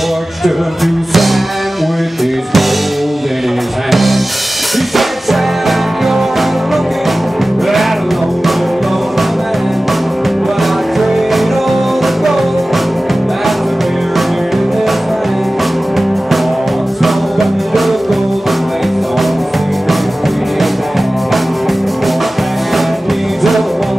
George turned to Sam with his